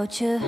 without you.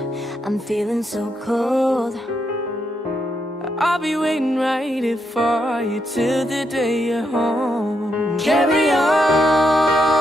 I'm feeling so cold. I'll be waiting right here for you till the day you're home. Carry on,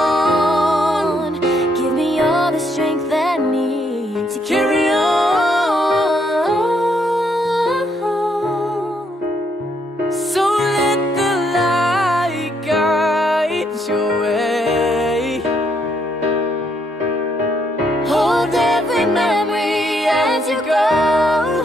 you go,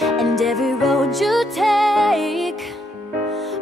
and every road you take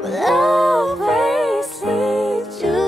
will always lead you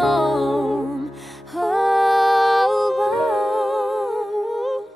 home. Oh,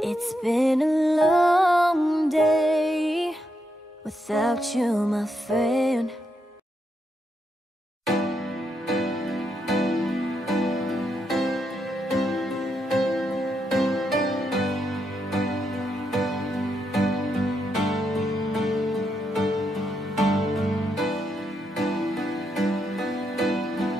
it's been a long day without you, my friend.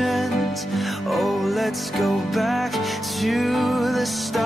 Oh, let's go back to the start.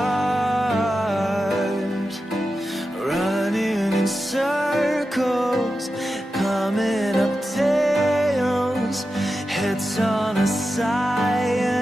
Running in circles, coming up tails, heads on a science